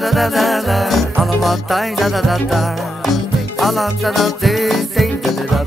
da da da da da Alamatay da da da da Alam da da de sen da da da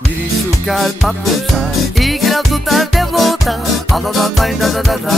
Biri şu gel patlıca İyi biraz tutar de volta Alamatay da da da da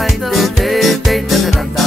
Ay de de de de da da da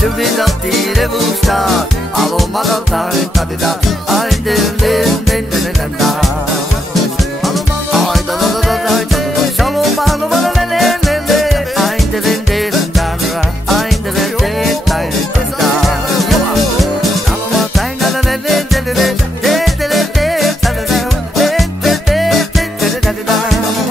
Subito ti rebusta, a lo magalta, ta ti da, ai de le, ne, ne,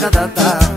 da da da.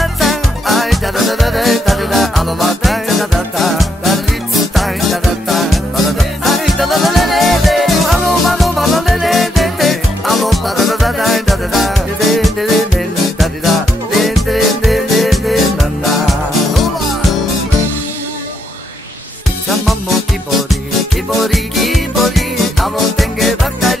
Tamam mı kibori, kibori, kibori Avon tenge bakali